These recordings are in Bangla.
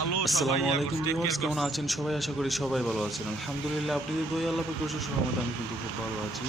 আসসালামু আলাইকুম ভিউয়ার্স কেমন আছেন? সবাই আশা করি সবাই ভালো আছেন। আলহামদুলিল্লাহ আপনাদের বই আল্লাহ প্রচুর সহমত আমি কিন্তু খুব ভালো আছি।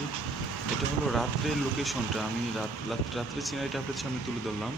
এটা হলো রাত্রের লোকেশনটা আমি রাত রাত- রাত্রের সিনারিটা আপনাদের সামনে তুলে ধরলাম।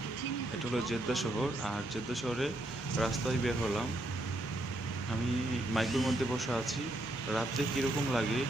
এটা হলো জেদ্দা শহর। আর জেদ্দা শহরে রাস্তায় বের হলাম। আমি মাইকের মধ্যে বসে আছি। রাত্রে কীরকম লাগে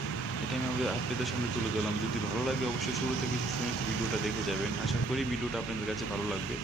এটা আমি আমাদের আপনাদের সামনে তুলে ধরলাম। যদি ভালো লাগে অবশ্যই শুরু থেকে ভিডিওটা দেখে যাবেন। আশা করি ভিডিওটা আপনাদের কাছে ভালো লাগবে।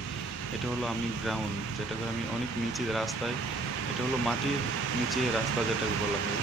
এটা হলো আমি গ্রাউন্ড যেটাকে আমি অনেক নিচে রাস্তায়, এটা হলো মাটির নিচে রাস্তা যেটাকে বলা হয়।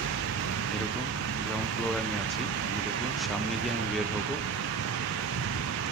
এরকম গ্রাউন্ড ফ্লোরে আমি আছি। দেখুন, সামনে গিয়ে আমি বের হব।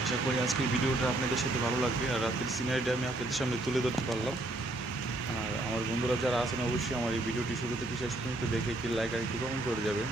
আশা করি আজকের ভিডিওটা আপনাদের সাথে ভালো লাগবে। আর রাতের সিনারিটা আমি আপনাদের সামনে তুলে ধরতে পারলাম। আর আমার বন্ধুরা যারা আছেন, অবশ্যই আমার এই ভিডিওটি শুরু থেকে শেষ পর্যন্ত দেখে একটি লাইক আর একটি কমেন্ট করে যাবেন।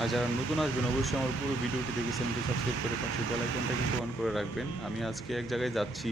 আর যারা নতুন আসবেন, অবশ্যই আমার পুরো ভিডিওটি দেখে চ্যানেলটি সাবস্ক্রাইব করে পাশে বেল আইকনটা কিন্তু অন করে রাখবেন। আমি আজকে এক জায়গায় যাচ্ছি।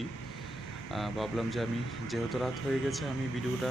ভাবলাম যে আমি যেহেতু রাত হয়ে গেছে, আমি ভিডিওটা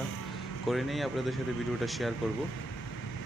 করে নেই, আপনাদের সাথে ভিডিওটা শেয়ার করব।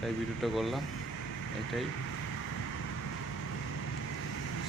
তাই ভিডিওটা করলাম, এটাই।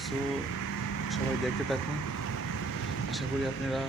সো সবাই দেখতে থাকুন। আশা করি আপনারা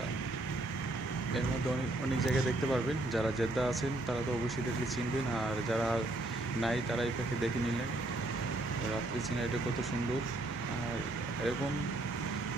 এর মধ্যে অনেক অনেক জায়গায় দেখতে পারবেন। যারা জেদ্দা আছেন, তারা তো অবশ্যই দেখলে চিনবেন। আর যারা নাই তারা পাখি দেখে নিলেন। রাত্রি সিনারিটা কত সুন্দর। আর এরকম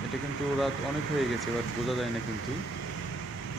এটা কিন্তু রাত অনেক হয়ে গেছে, বাট বোঝা যায় না কিন্তু।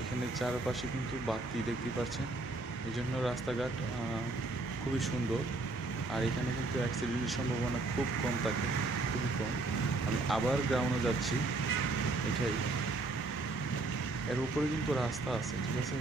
এখানে চারপাশে কিন্তু বাতি দেখতে পাচ্ছেন। এই জন্য রাস্তাঘাট খুবই সুন্দর। আর এখানে কিন্তু অ্যাক্সিডেন্টের সম্ভাবনা খুব কম থাকে, খুবই কম। আমি আবার গ্রাউন্ডে যাচ্ছি, এটাই। এর উপরে কিন্তু রাস্তা আছে, ঠিক আছে?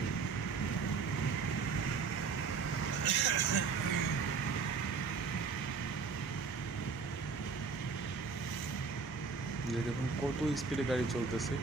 যে দেখুন কত স্পিডে গাড়ি চলতেছে।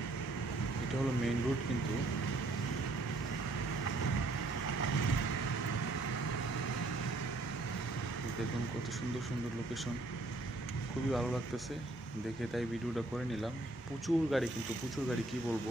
এটা হলো মেইন রোড কিন্তু। দেখুন কত সুন্দর সুন্দর লোকেশন খুবই ভালো লাগতেছে। দেখে তাই ভিডিওটা করে নিলাম। প্রচুর গাড়ি কিন্তু, প্রচুর গাড়ি কি বলব?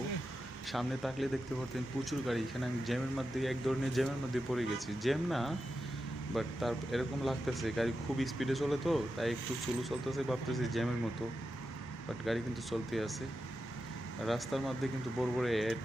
সামনে তাকলে দেখতে পারতেন প্রচুর গাড়ি। এখানে আমি জ্যামের মধ্যে এক ধরনের জ্যামের মধ্যে পড়ে গেছি। জ্যাম না বাট তার এরকম লাগতেছে। গাড়ি খুব স্পিডে চলে তো, তাই একটু চলু চলতেছে ভাবতেছি জ্যামের মতো। বাট গাড়ি কিন্তু চলতে আছে। রাস্তার মধ্যে কিন্তু বড় বড় অ্যাড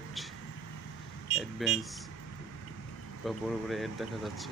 অ্যাডভেন্স বা বড় বড় অ্যাড দেখা যাচ্ছে।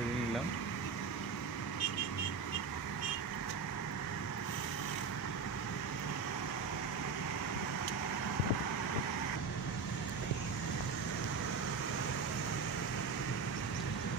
আমি নিলাম।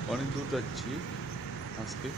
অনেক দূর যাচ্ছি আজকে।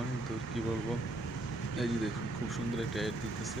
অনেক দূর কী বলব? এই যে দেখুন, খুব সুন্দর একটা অ্যাড দিতেছে।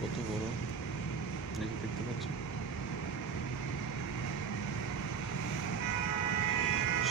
কত বড়? এই যে দেখতে পাচ্ছেন?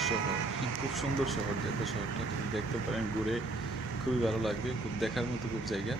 শহর। খুব সুন্দর শহর জেদ্দা শহরটা। দেখতে পারেন, ঘুরে খুবই ভালো লাগবে। খুব দেখার মতো খুব জায়গা।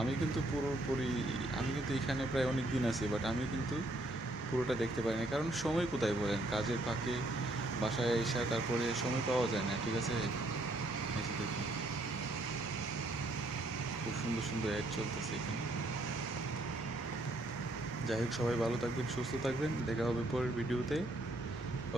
আমি কিন্তু পুরোপুরি, আমি কিন্তু এখানে প্রায় অনেক দিন আছি বাট আমি কিন্তু পুরোটা দেখতে পাই না। কারণ সময় কোথায় বলেন? কাজের ফাঁকে বাসায় এসে তারপরে সময় পাওয়া যায় না, ঠিক আছে? এই যে দেখুন। খুব সুন্দর সুন্দর অ্যাড চলতেছে এখানে। যাই হোক, সবাই ভালো থাকবেন, সুস্থ থাকবেন। দেখা হবে পরের ভিডিওতে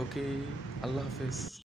ওকে আল্লাহ হাফেজ।